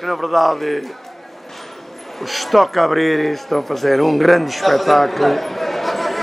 que na verdade os Toca Abrir estão a fazer um grande espetáculo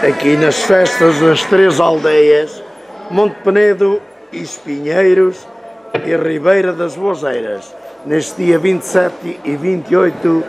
aqui nas festas das três aldeias, Monte Penedo, Espinheiros e Ribeira das Boazeiras, neste dia 27 e 28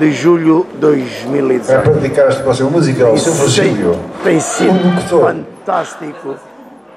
de julho de 2018. É para dedicar esta próxima música ao seu Virgílio. Tem sido fantástico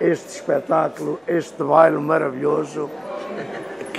este espetáculo, este baile maravilhoso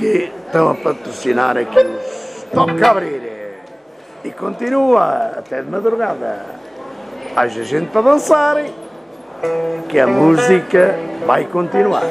que estão a patrocinar aqui os Toca Abrir. E continua até de madrugada. Haja gente para dançar, que a música vai continuar.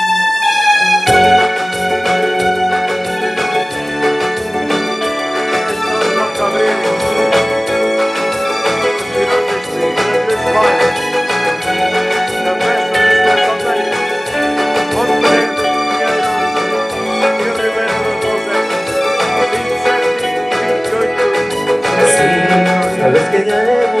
Sabes que ya llevo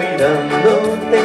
mirándote.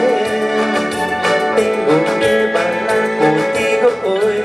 Tengo que bailar contigo hoy.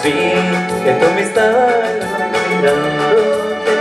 Sí, que me estás mirándote.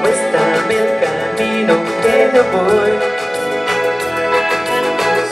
Muéstrame el camino que yo voy.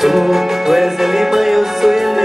Tú, eres de Lima, yo soy el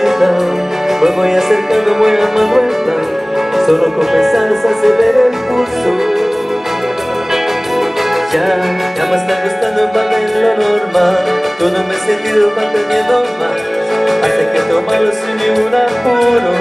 voy acercando, voy amando el plan Solo con ya, ya me está gustando más de lo normal. Todo me he sentido manteniendo más. Hasta que tomarlo sin ningún apuro.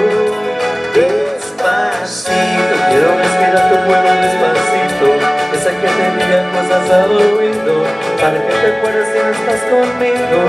Despacito, quiero respirar tu cuerpo despacito. Esa que te diga cosas al oído Para que te acuerdes si no estás conmigo.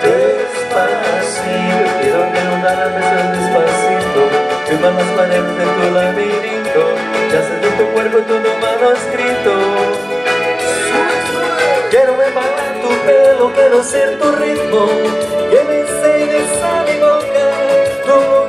Despacito, quiero inundar a besos despacito. Firmar las paredes de tu laberinto Ya sé de tu cuerpo todo ver bailar tu pelo, quiero ser tu ritmo Que me enseñes a mi boca tu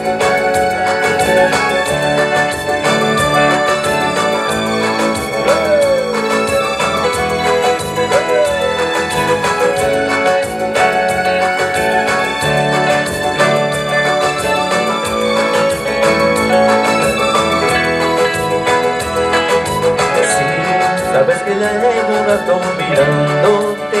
sabes que ya llevo un rato mirándote.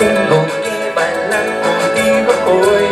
Tengo que bailar contigo hoy.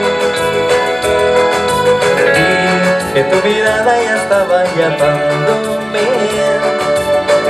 Y que tu mirada ya estaba llamándome.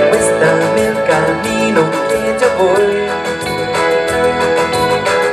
Muéstrame el camino que yo voy.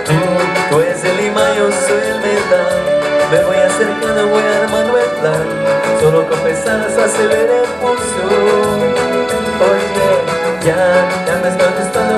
Tú, tú eres el Lima, yo soy el Medán Me voy acercando, voy armando el plan. Solo con pensar se acelera el pulso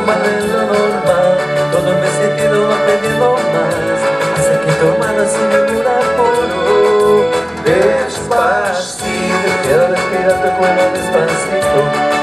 más de lo normal. Todo mi sentido va pidiendo más. Hasta que tomarlo sin ningún apuro Despacito, quiero respirar tu cuerpo despacito.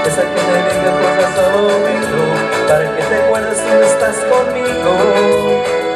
Esa que te diga cosas al oído Para que te acuerdes si no estás conmigo.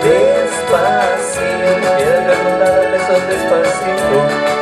Despacito, quiero recordar a besos despacito.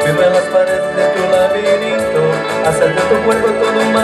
Firme las paredes de tu laberinto. Hacer de tu cuerpo todo un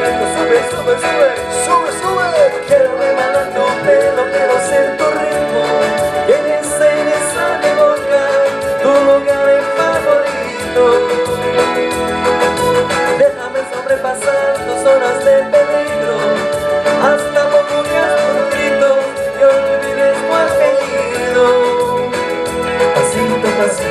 Sube, sube, sube, sube, sube Quiero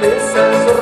de esas